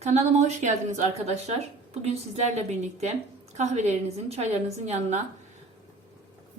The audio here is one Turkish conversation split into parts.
Kanalıma hoş geldiniz arkadaşlar. Bugün sizlerle birlikte kahvelerinizin, çaylarınızın yanına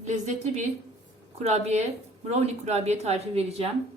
lezzetli bir kurabiye, brownie kurabiye tarifi vereceğim.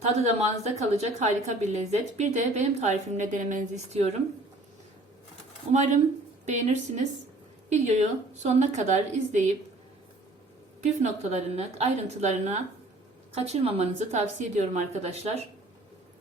Tadı damağınızda kalacak harika bir lezzet. Bir de benim tarifimle denemenizi istiyorum. Umarım beğenirsiniz. Videoyu sonuna kadar izleyip püf noktalarını, ayrıntılarını kaçırmamanızı tavsiye ediyorum arkadaşlar.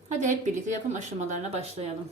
Hadi hep birlikte yapım aşamalarına başlayalım.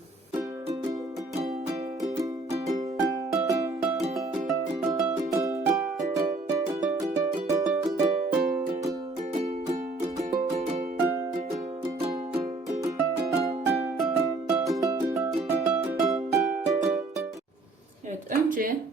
Evet, önce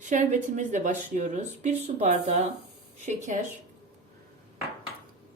şerbetimizle başlıyoruz. Bir su bardağı şeker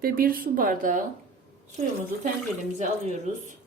ve bir su bardağı suyumuzu tenceremize alıyoruz.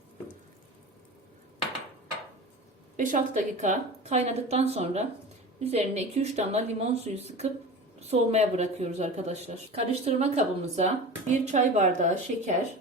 5-6 dakika kaynadıktan sonra üzerine 2-3 damla limon suyu sıkıp soğumaya bırakıyoruz arkadaşlar. Karıştırma kabımıza 1 çay bardağı şeker,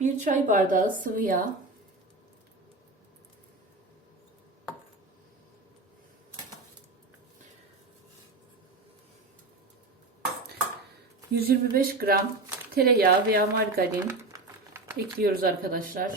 1 çay bardağı sıvı yağ, 125 gram tereyağı veya margarin ekliyoruz arkadaşlar.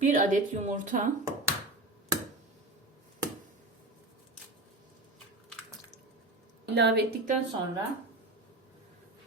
1 adet yumurta. ilave ettikten sonra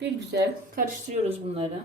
bir güzel karıştırıyoruz bunları.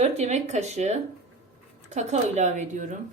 Dört yemek kaşığı kakao ilave ediyorum.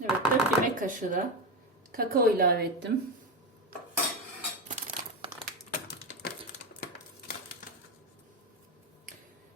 Evet 4 yemek kaşığı da kakao ilave ettim.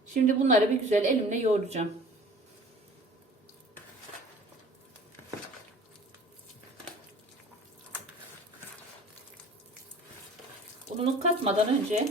Şimdi bunları bir güzel elimle yoğuracağım. Ununu katmadan önce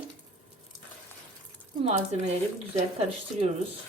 bu malzemeleri güzel karıştırıyoruz.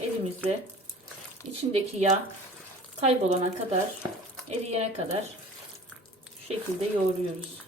Elimizle içindeki yağ kaybolana kadar, eriyene kadar şu şekilde yoğuruyoruz.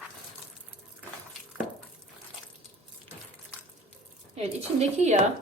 Evet içindeki yağ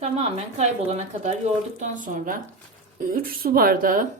tamamen kaybolana kadar yoğurduktan sonra 3 su bardağı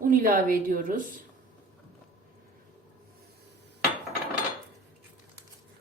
un ilave ediyoruz.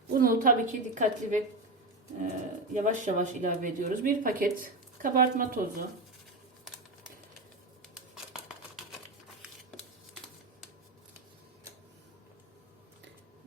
Bunu tabii ki dikkatli ve e, yavaş yavaş ilave ediyoruz. Bir paket kabartma tozu.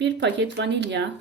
Bir paket vanilya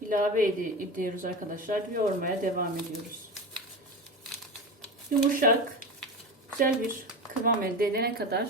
ilave ed ediyoruz arkadaşlar. Yoğurmaya devam ediyoruz. Yumuşak, güzel bir kıvam elde edene kadar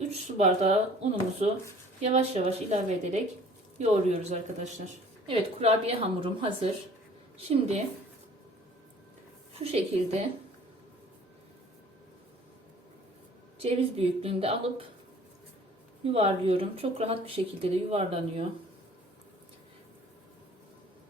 3 su bardağı unumuzu yavaş yavaş ilave ederek yoğuruyoruz arkadaşlar. Evet kurabiye hamurum hazır. Şimdi şu şekilde ceviz büyüklüğünde alıp yuvarlıyorum. Çok rahat bir şekilde de yuvarlanıyor.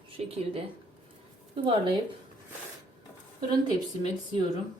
Şu şekilde yuvarlayıp fırın tepsime diziyorum.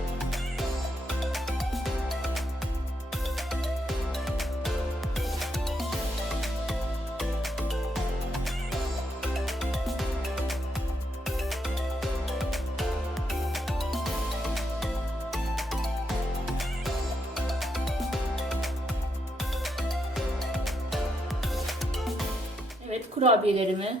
Kurabiyelerimi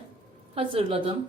hazırladım.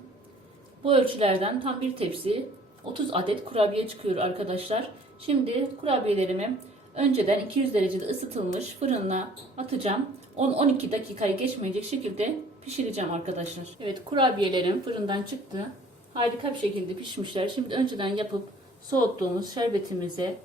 Bu ölçülerden tam bir tepsi 30 adet kurabiye çıkıyor arkadaşlar. Şimdi kurabiyelerimi önceden 200 derecede ısıtılmış fırına atacağım. 10-12 dakikayı geçmeyecek şekilde pişireceğim arkadaşlar. Evet kurabiyelerim fırından çıktı. Harika bir şekilde pişmişler. Şimdi önceden yapıp soğuttuğumuz şerbetimize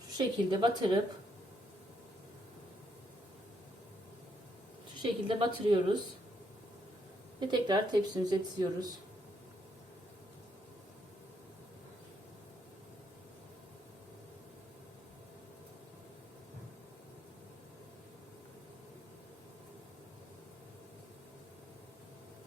şu şekilde batırıp şu şekilde batırıyoruz ve tekrar tepsimize diziyoruz.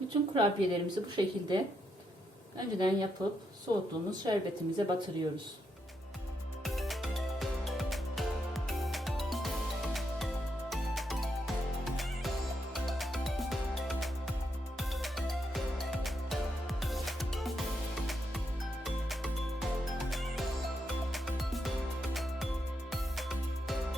Bütün kurabiyelerimizi bu şekilde önceden yapıp soğuttuğumuz şerbetimize batırıyoruz.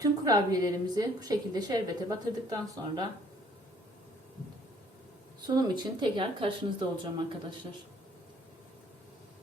Bütün kurabiyelerimizi bu şekilde şerbete batırdıktan sonra sunum için tekrar karşınızda olacağım arkadaşlar.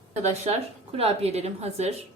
Arkadaşlar kurabiyelerim hazır.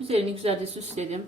Üzerini güzelce süsledim.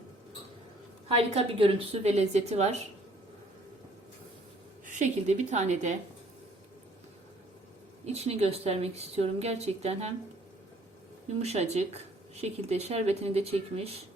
Harika bir görüntüsü ve lezzeti var. Şu şekilde bir tane de içini göstermek istiyorum. Gerçekten hem yumuşacık şekilde şerbetini de çekmiş.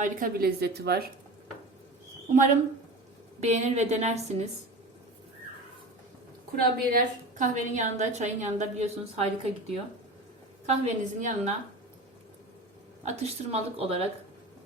Harika bir lezzeti var. Umarım beğenir ve denersiniz. Kurabiyeler kahvenin yanında, çayın yanında biliyorsunuz harika gidiyor. Kahvenizin yanına atıştırmalık olarak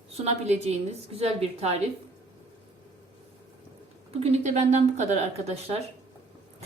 sunabileceğiniz güzel bir tarif. Bugünlük de benden bu kadar arkadaşlar.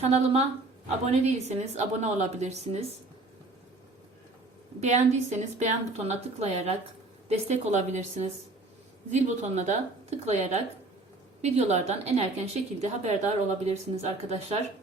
Kanalıma abone değilseniz abone olabilirsiniz. Beğendiyseniz beğen butonuna tıklayarak destek olabilirsiniz. Zil butonuna da tıklayarak videolardan en erken şekilde haberdar olabilirsiniz arkadaşlar.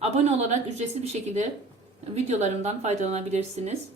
Abone olarak ücretsiz bir şekilde videolarımdan faydalanabilirsiniz.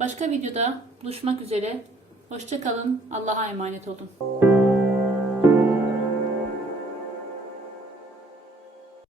Başka videoda buluşmak üzere. Hoşçakalın. Allah'a emanet olun.